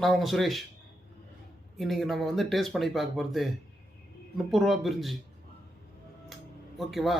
நான் உங்கள் சுரேஷ். இன்றைக்கி நம்ம வந்து டேஸ்ட் பண்ணி பார்க்க போகிறது முப்பது ரூபா பிரிஞ்சு. ஓகேவா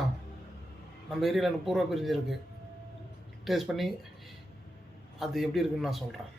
நம்ம ஏரியாவில் முப்பது ரூபா பிரிஞ்சு இருக்குது டேஸ்ட் பண்ணி அது எப்படி இருக்குன்னு நான் சொல்கிறேன்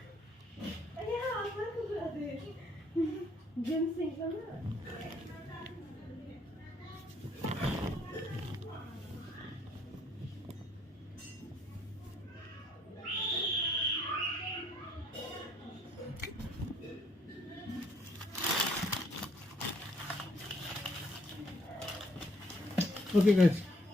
ஓகே காய்ச்சி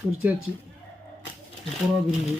குறிச்சாச்சு முப்பது ரூபா பிரிஞ்சு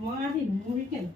மாறி முடிக்கணும்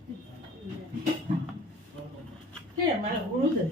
கீழே மேலே உழுது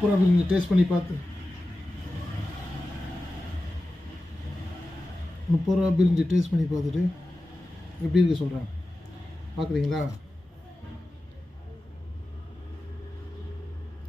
முப்பது ரூபா பிரிஞ்சு டேஸ்ட் பண்ணி பார்த்து. முப்பது ரூபா பிரிஞ்சு டேஸ்ட் பண்ணி பார்த்துட்டு எப்படி இருக்கு சொல்கிறேன் பார்க்குறீங்களா?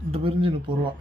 இந்த பிரிஞ்சு முப்பது ரூபா.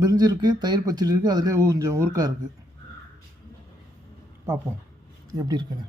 பிரிஞ்சு இருக்குது தயிர் பச்சடி இருக்குது அதிலே கொஞ்சம் ஊருக்காக இருக்குது பார்ப்போம் எப்படி இருக்குன்னு.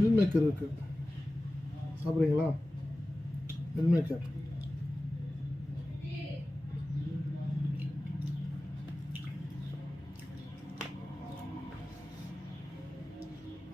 மில் மேக்கர் இருக்கு. சாப்பிட்றீங்களா? மில் மேக்கர்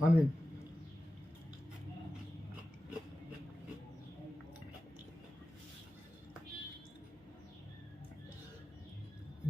ஆனியன்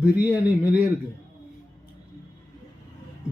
பிரியாணி மாரியே இருக்கு.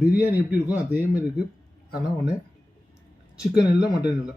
பிரியாணி எப்படி இருக்கும் அதே மாதிரி இருக்கு. ஆனால் ஒன்று சிக்கன் இல்லை மட்டன் இல்லை.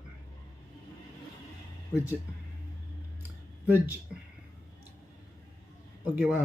வெஜ்ஜு வெஜ் ஓகேவா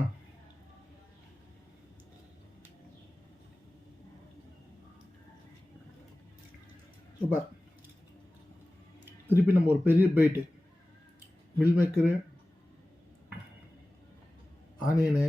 சூப்பர் திருப்பி நம்ம ஒரு பெரிய பைட்டு மில் மேக்கரு ஆனியனு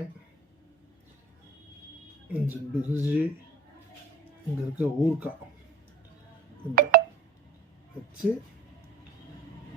பிரிஞ்சு இங்கே இருக்க ஊர்கா. வச்சு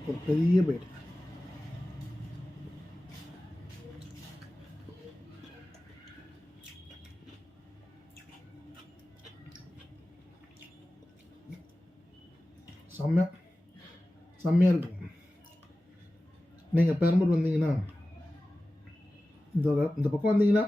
ஒரு பெரிய பைட் செம்மையா செம்மையாக இருக்கும். நீங்கள் பெரம்பூர் வந்தீங்கன்னா இந்த இந்த பக்கம் வந்தீங்கன்னா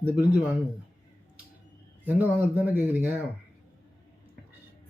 இந்த பிரிஞ்சு வாங்குங்க எங்கே வாங்குறது தானே கேட்குறீங்க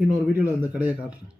இன்னொரு வீடியோவில் அந்த கடையை காட்டுறேன்.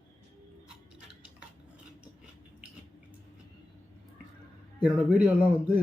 என்னோடய வீடியோலாம் வந்து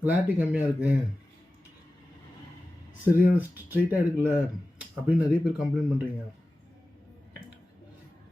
கிளாரிட்டி கம்மியாக இருக்கு. சரியான ஸ்ட்ரெயிட்டாக எடுக்கல அப்படின்னு நிறைய பேர் கம்ப்ளைண்ட் பண்ணுறீங்க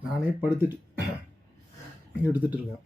நானே படுத்துட்டு எடுத்துகிட்டு இருக்கேன்.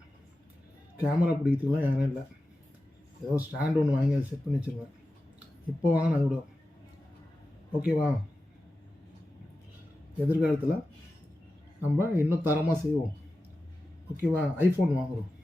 கேமரா பிடிக்கிறதுக்குலாம் யாரும் இல்லை. ஏதோ ஸ்டாண்ட் ஒன்று வாங்கி அதை செட் பண்ணி வச்சுருவேன். இப்போ வாங்கினேன் கூட. ஓகேவா எதிர்காலத்தில் நம்ம இன்னும் தரமாக செய்வோம். ஓகேவா? ஐஃபோன் வாங்குகிறோம்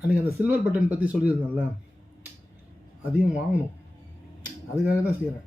அன்றைக்கி அந்த சில்வர் பட்டன் பற்றி சொல்லியிருந்தேன்ல அதையும் வாங்கணும். அதுக்காக தான் செய்கிறேன்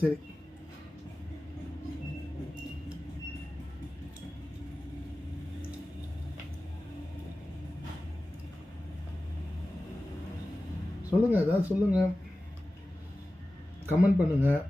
சரி. சொல்லுங்கள் ஏதாவது சொல்லுங்கள் கமெண்ட் பண்ணுங்கள்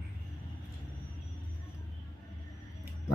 நான்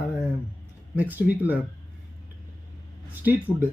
நெக்ஸ்ட் வீக்கில் street food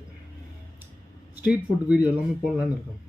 street food video எல்லாமே போடலான்னு இருக்கேன்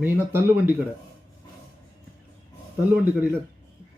மெயினாக தள்ளுவண்டி கடை. தள்ளுவண்டி கடையில்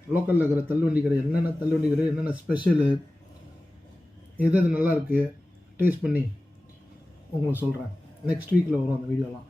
லோக்கலில் இருக்கிற தள்ளுவண்டி கடை என்னென்ன தள்ளுவண்டி கடை என்னென்ன ஸ்பெஷலு எது எது நல்லாயிருக்கு டேஸ்ட் பண்ணி உங்களுக்கு சொல்கிறேன் நெக்ஸ்ட் வீக்கில் வரும் அந்த வீடியோலாம்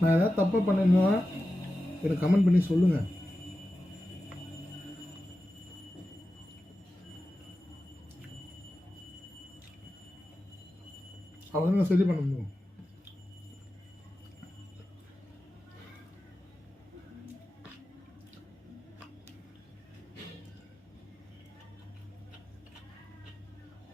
நான் ஏதாவது தப்பாக பண்ணிருந்தா எனக்கு கமெண்ட் பண்ணி சொல்லுங்கள் அவன் நான் சரி பண்ண முடியும்.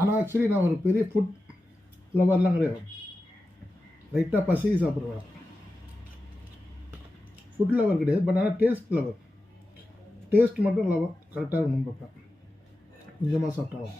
ஆனால் ஆக்சுவலி நான் ஒரு பெரிய ஃபுட் லவர்லாம் கிடையாது. லைட்டாக பசி சாப்பிடுவேன் ஃபுட் லவர் கிடையாது பட் ஆனால் டேஸ்ட் லவர் டேஸ்ட் மட்டும் லவர் கரெக்டாக இருக்கும் பார்ப்பேன். கொஞ்சமாக சாப்பிட்டாலும்.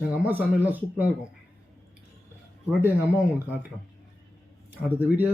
எங்கள் அம்மா சமையல்லாம் சூப்பராக இருக்கும். ஒரு வாட்டி எங்கள் அம்மா உங்களுக்கு காட்டுறேன். அடுத்த வீடியோ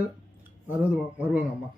வர்றது வருவாங்க அம்மா.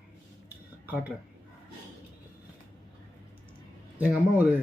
காட்டுறேன். எங்கள் அம்மா ஒரு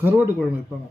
கருவாட்டு குழம்பு வைப்பாங்க.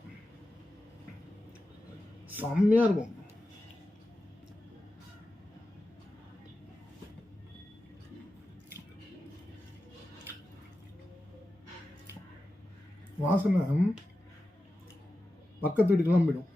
செம்மையாக இருக்கும். வாசனை பக்கத்து வீட்டுக்கெல்லாம் போயிடும்.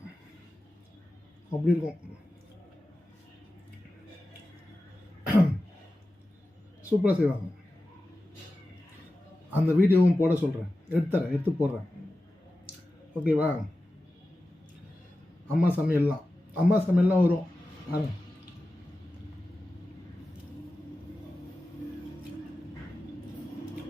அப்படி இருக்கும். சூப்பராக செய்வாங்க. அந்த வீடியோவும் போட சொல்கிறேன் எடுத்துறேன் எடுத்து போடுறேன். ஓகேவா அம்மா சமையல்லாம். அம்மா சமையல்லாம் வரும். பாருங்க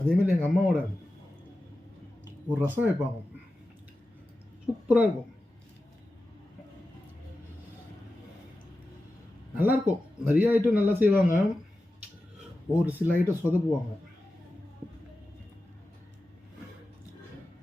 அதேமாரி எங்கள் அம்மாவோட ஒரு ரசம் வைப்பாங்க. சூப்பராக இருக்கும். நல்லாயிருக்கும் நிறைய ஐட்டம் நல்லா செய்வாங்க. ஒரு சில ஐட்டம் சொதப்புவாங்க.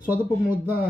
சொதப்பும் போது தான்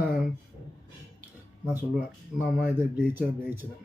நான் சொல்லுவேன் மாமா இதை இப்படி ஆயிடுச்சு அப்படி ஆயிடுச்சுன்னு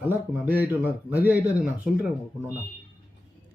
நல்லாயிருக்கும் நிறைய ஐட்டம்லாம் இருக்கும். நிறைய ஐட்டம் இருக்குது நான் சொல்கிறேன் உங்களுக்கு ஒன்று ஒன்றா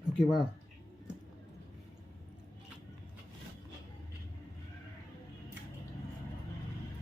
ஓகேவா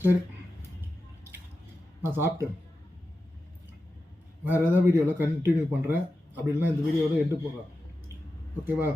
சரி. நான் சாப்பிட்டேன். வேறு ஏதாவது வீடியோவில் கண்டினியூ பண்ணுறேன் அப்படி இல்லைன்னா இந்த வீடியோவில் எண்டு போடுறேன் ஓகேவா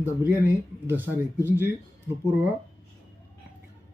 இந்த பிரியாணி இந்த சாரி பிரிஞ்சு முப்பது ரூபா.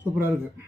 சூப்பராக இருக்குது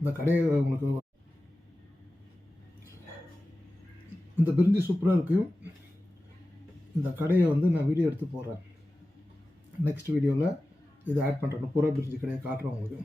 இந்த கடையை உங்களுக்கு இந்த பிரிஞ்சி சூப்பராக இருக்குது இந்த கடையை வந்து நான் வீடியோ எடுத்து போடுறேன். நெக்ஸ்ட் வீடியோவில் இதை ஆட் பண்ணுறேன் முப்பது ரூபா பிரிஞ்சு கடையை காட்டுறேன் உங்களுக்கு.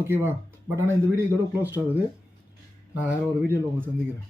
ஓகேவா? பட் ஆனால் இந்த வீடியோ இதோட க்ளோஸ்ட் ஆகுது. நான் வேறு ஒரு வீடியோவில் உங்களை சந்திக்கிறேன்.